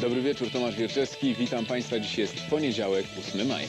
Dobry wieczór, Tomasz Wierczewski. Witam Państwa. Dziś jest poniedziałek, 8 maja.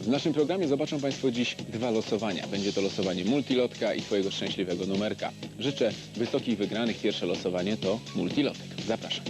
W naszym programie zobaczą Państwo dziś dwa losowania. Będzie to losowanie multilotka i Twojego szczęśliwego numerka. Życzę wysokich wygranych. Pierwsze losowanie to multilotek. Zapraszam.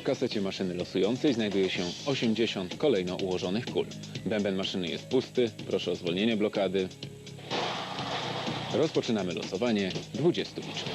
W kasecie maszyny losującej znajduje się 80 kolejno ułożonych kul. Bęben maszyny jest pusty. Proszę o zwolnienie blokady. Rozpoczynamy losowanie 20 liczb.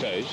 Sześć,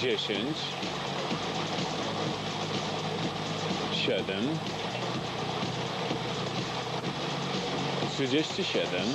dziesięć, siedem, trzydzieści siedem,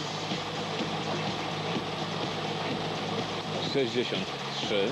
sześćdziesiąt trzy.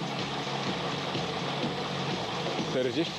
49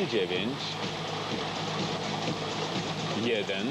1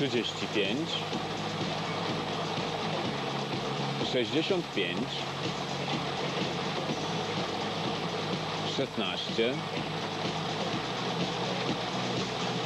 35 65 16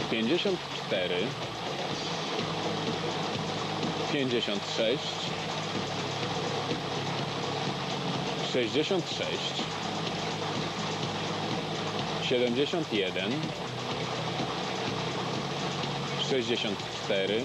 54 56 66 71 64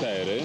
4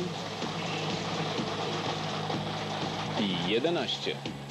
i 11.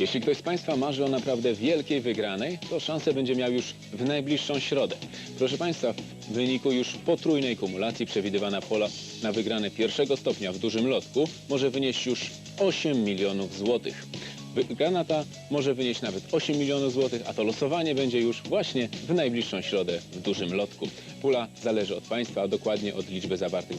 Jeśli ktoś z Państwa marzy o naprawdę wielkiej wygranej, to szansę będzie miał już w najbliższą środę. Proszę Państwa, w wyniku już potrójnej kumulacji przewidywana pola na wygrane pierwszego stopnia w dużym lotku może wynieść już 8 milionów złotych. Wygrana ta może wynieść nawet 8 milionów złotych, a to losowanie będzie już właśnie w najbliższą środę w dużym lotku. Pula zależy od Państwa, a dokładnie od liczby zawartych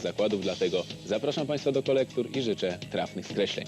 zakładów, dlatego zapraszam Państwa do kolektur i życzę trafnych skreśleń.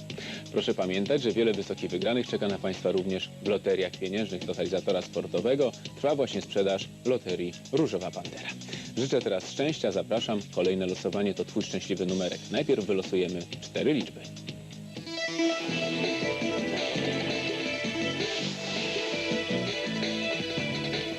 Proszę pamiętać, że wiele wysokich wygranych czeka na Państwa również w loteriach pieniężnych totalizatora sportowego. Trwa właśnie sprzedaż loterii Różowa Pantera. Życzę teraz szczęścia, zapraszam. Kolejne losowanie to Twój szczęśliwy numerek. Najpierw wylosujemy cztery liczby.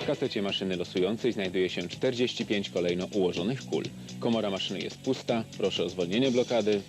W kasecie maszyny losującej znajduje się 45 kolejno ułożonych kul. Komora maszyny jest pusta. Proszę o zwolnienie blokady.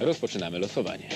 Rozpoczynamy losowanie.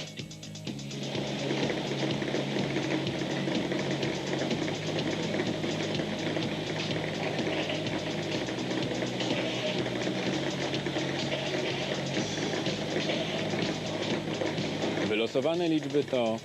Wylosowane liczby to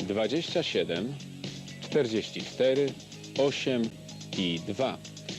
27, 44, 8 i 2.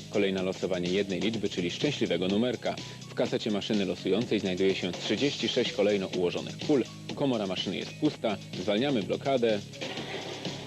Kolejne losowanie jednej liczby, czyli szczęśliwego numerka. W kasecie maszyny losującej znajduje się 36 kolejno ułożonych kul. Komora maszyny jest pusta. Zwalniamy blokadę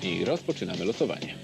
i rozpoczynamy losowanie.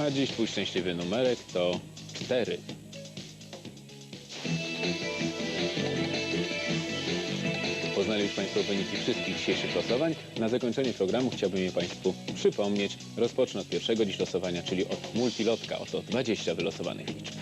A dziś twój szczęśliwy numerek to 4. Poznali już Państwo wyniki wszystkich dzisiejszych losowań. Na zakończenie programu chciałbym je Państwu przypomnieć. Rozpocznę od pierwszego dziś losowania, czyli od multilotka. Oto 20 wylosowanych liczb.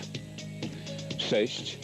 6,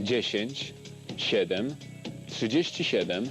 10, 7, 37,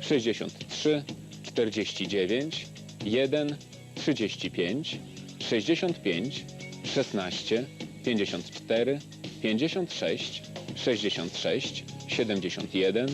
63, 49, 1, 35, 65, 16, 54, 56, 66, 71,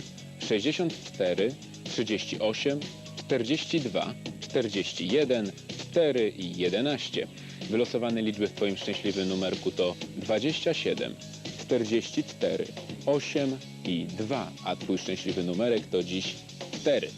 64, 38, 42, 41, 4 i 11. Wylosowane liczby w Twoim szczęśliwym numerku to 27, 44, 8 i 2, a Twój szczęśliwy numerek to dziś 4.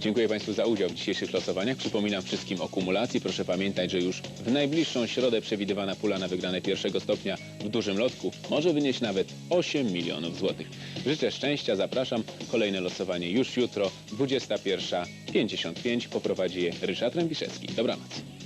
Dziękuję Państwu za udział w dzisiejszych losowaniach. Przypominam wszystkim o kumulacji. Proszę pamiętać, że już w najbliższą środę przewidywana pula na wygrane pierwszego stopnia w dużym lotku może wynieść nawet 8 milionów złotych. Życzę szczęścia, zapraszam. Kolejne losowanie już jutro, 21.55. Poprowadzi je Ryszard Rębiszewski. Dobranoc.